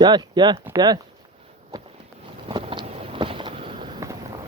Gel gel gel.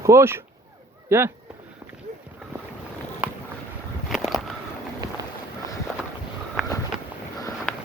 Koş. Gel.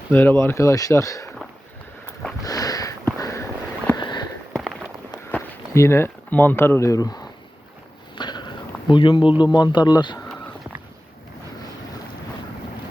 Merhaba arkadaşlar. Yine mantar arıyorum. Bugün bulduğum mantarlar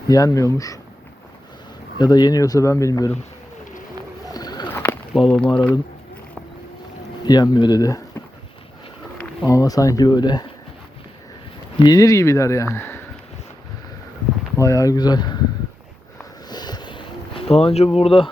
yenmiyormuş. Ya da yeniyorsa ben bilmiyorum. Babamı aradım. Yenmiyor dedi. Ama sanki böyle yenir gibiler yani. Bayağı güzel. Daha önce burada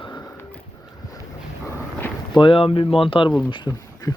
bayağı bir mantar bulmuştum. Kü-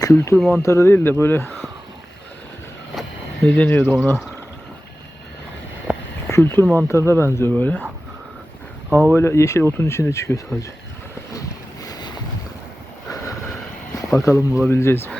Kültür mantarı değil de böyle ne deniyordu ona? Kültür mantarına benziyor böyle. Ama böyle yeşil otun içinde çıkıyor sadece. Bakalım bulabileceğiz mi?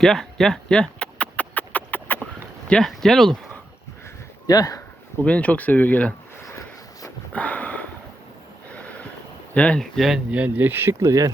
Gel gel gel. Gel gel oğlum. Gel. Bu beni çok seviyor gelen. Gel gel gel yakışıklı gel.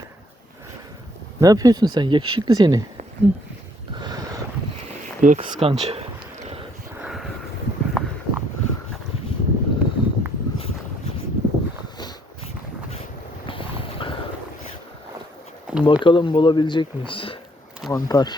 Ne yapıyorsun sen? Yakışıklı seni. Bir de kıskanç. Bakalım bulabilecek miyiz? Mantar.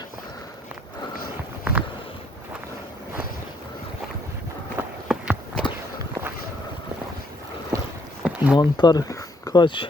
Mantar kaç?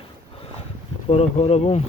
Para para bum.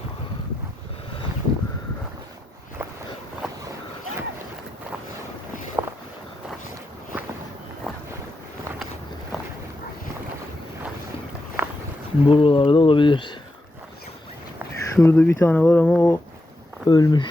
Buralarda olabilir. Şurada bir tane var ama o ölmüş.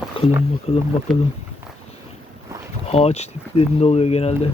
Bakalım bakalım bakalım. Ağaç diplerinde oluyor genelde.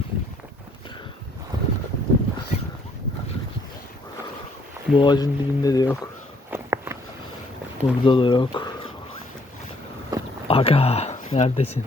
Bu ağacın dibinde de yok. Burada da yok. Aga neredesin?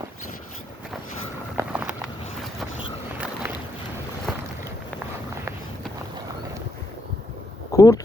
Kurt.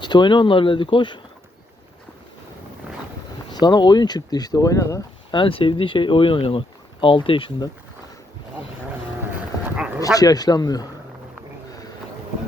Git oyna onlarla hadi koş. Sana oyun çıktı işte oyna da. En sevdiği şey oyun oynamak. 6 yaşında. Hiç yaşlanmıyor.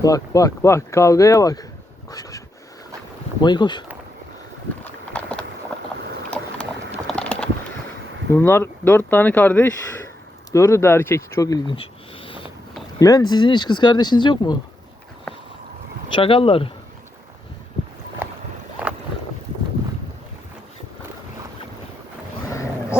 Bak bak bak kavgaya bak. Koş koş. Mayı koş. Bunlar dört tane kardeş. Dördü de erkek. Çok ilginç. Ben sizin hiç kız kardeşiniz yok mu? Çakallar.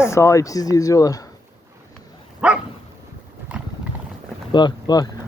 Sahipsiz geziyorlar. Bak bak.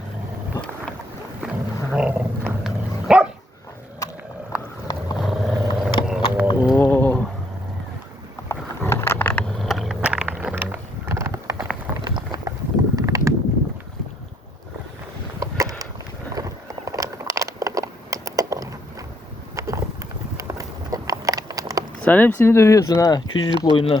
Sen hepsini dövüyorsun ha küçücük boyunla.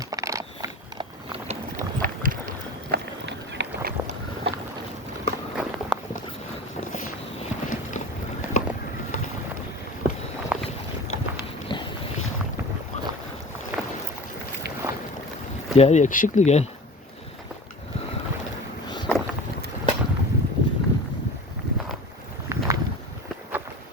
Gel yakışıklı gel.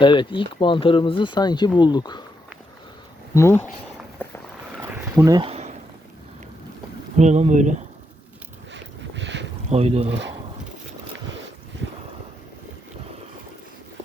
Evet ilk mantarımızı sanki bulduk. Mu? Bu ne? Bu ne lan böyle? Hayda.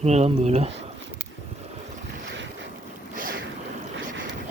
Bu ne lan böyle?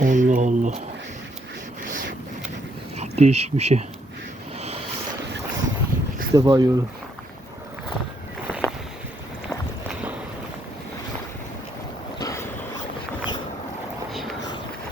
Allah Allah. Değişik bir şey. İlk defa görüyorum.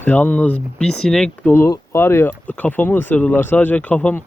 Yalnız bir sinek dolu var ya kafamı ısırdılar. Sadece kafam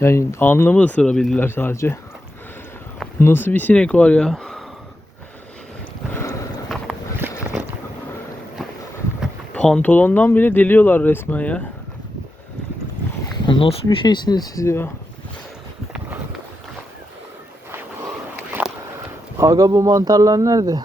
yani alnımı ısırabildiler sadece. Nasıl bir sinek var ya? Pantolondan bile deliyorlar resmen ya. Nasıl bir şeysiniz siz ya? Aga bu mantarlar nerede?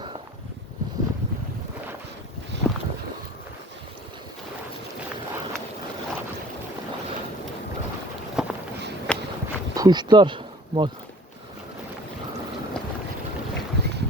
Puşlar. Bak.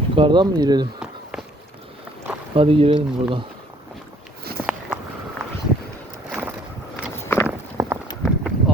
Yukarıdan mı girelim? Hadi girelim buradan.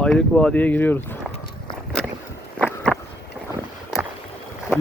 Ayrık Vadi'ye giriyoruz.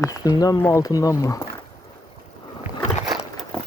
Üstünden mi altından mı?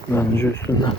Bence üstünden.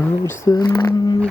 Sanırsın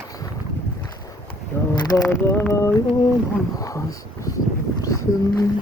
Dağlara yol olmaz Sanırsın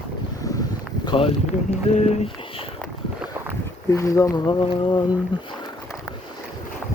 Kalbimde bir zaman.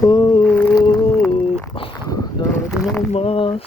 Oh, yarın olmaz.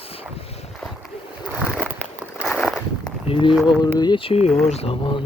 Geliyor geçiyor zaman.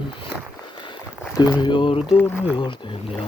Dönüyor durmuyor dünya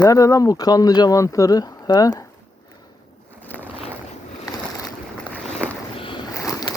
Nerede lan bu kanlıca mantarı? He?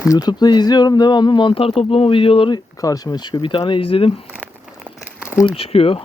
YouTube'da izliyorum devamlı mantar toplama videoları karşıma çıkıyor. Bir tane izledim. Full çıkıyor.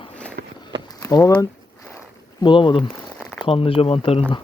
Ama ben bulamadım kanlıca mantarını.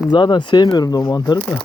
Zaten sevmiyorum da o mantarı da.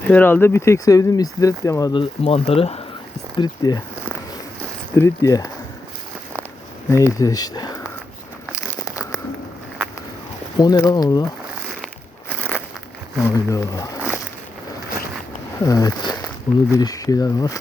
Herhalde bir tek sevdiğim istiridye mantarı. İstiridye. İstiridye. Neyse işte. O ne lan orada? Hayda. Evet. Burada değişik şeyler var.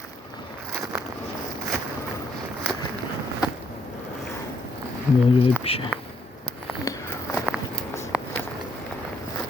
Ne acayip bir şey.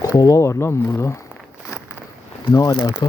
Kova var lan burada. Ne alaka?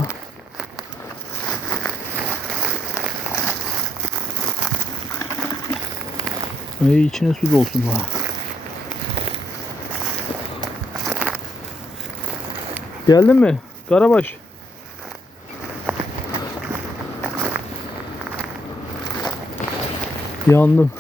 Ey içine su dolsun bari. Geldin mi? Karabaş. Yandım.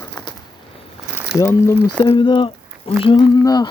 Yandım sevda ocağında.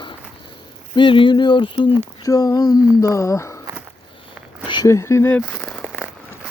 Bir yürüyorsun kucağında. Şehrin hep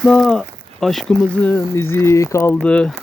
da aşkımızın izi kaldı.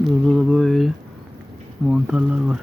Burada da böyle mantarlar var.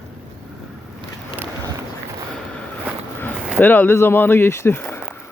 Herhalde zamanı geçti.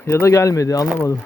Ya da gelmedi anlamadım.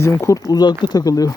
Bizim kurt uzakta takılıyor.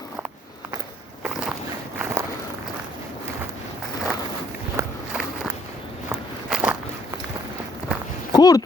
Kurt!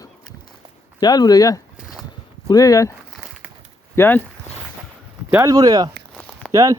Gel buraya gel. Buraya gel. Gel. Gel buraya. Gel.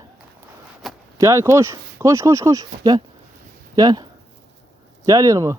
Gel koş. Koş koş koş. Gel. Gel. Gel yanıma.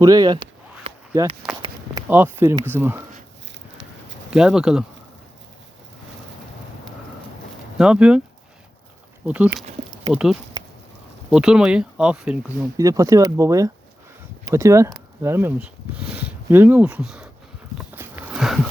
Buraya gel. Gel. Aferin kızıma. Gel bakalım. Ne yapıyorsun? Otur. Otur. Oturmayı. Aferin kızım. Bir de pati ver babaya. Pati ver. Vermiyor musun? Vermiyor musun?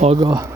Aga.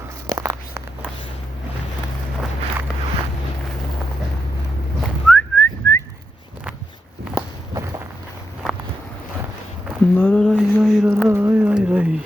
Naray ray ray ray ray.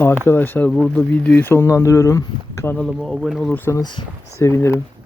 Arkadaşlar burada videoyu sonlandırıyorum. Kanalıma abone olursanız sevinirim.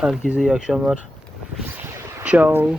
Herkese iyi akşamlar. Ciao.